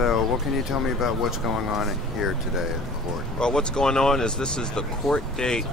So, what can you tell me about what's going on here today at the court? Well, what's going on is this is the court date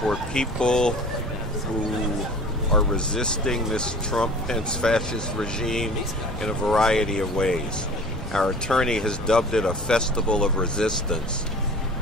for people who are resisting this Trump Pence fascist regime in a variety of ways. Our attorney has dubbed it a festival of resistance.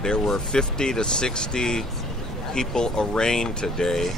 There were 50 to 60 people arraigned today.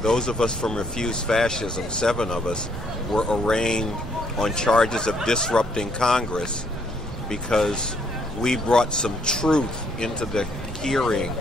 Those of us from Refuse Fascism, seven of us, were arraigned on charges of disrupting Congress because we brought some truth into the hearing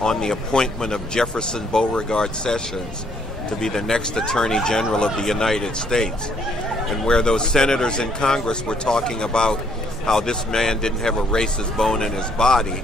on the appointment of Jefferson Beauregard Sessions to be the next Attorney General of the United States. And where those senators in Congress were talking about how this man didn't have a racist bone in his body,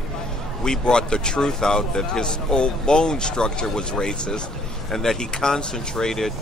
we brought the truth out that his whole bone structure was racist and that he concentrated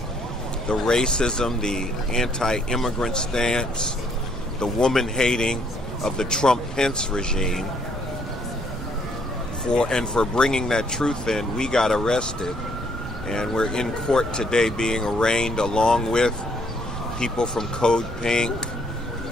the racism, the anti immigrant stance, the woman hating of the Trump Pence regime. For, and for bringing that truth in, we got arrested. And we're in court today being arraigned along with people from Code Pink,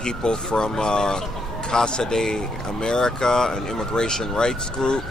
people from uh, Casa de America, an immigration rights group,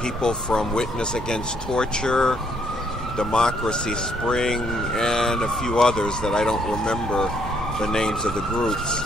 people from Witness Against Torture, Democracy Spring, and a few others that I don't remember the names of the groups.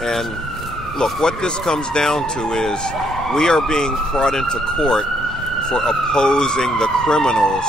And look, what this comes down to is we are being brought into court for opposing the criminals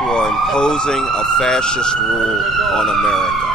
who are imposing a fascist rule on America.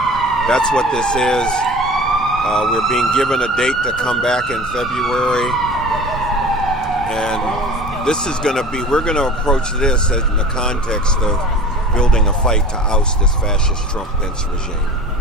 That's what this is. Uh, we're being given a date to come back in February. And this is going to be, we're going to approach this in the context of building a fight to oust this fascist Trump Pence regime.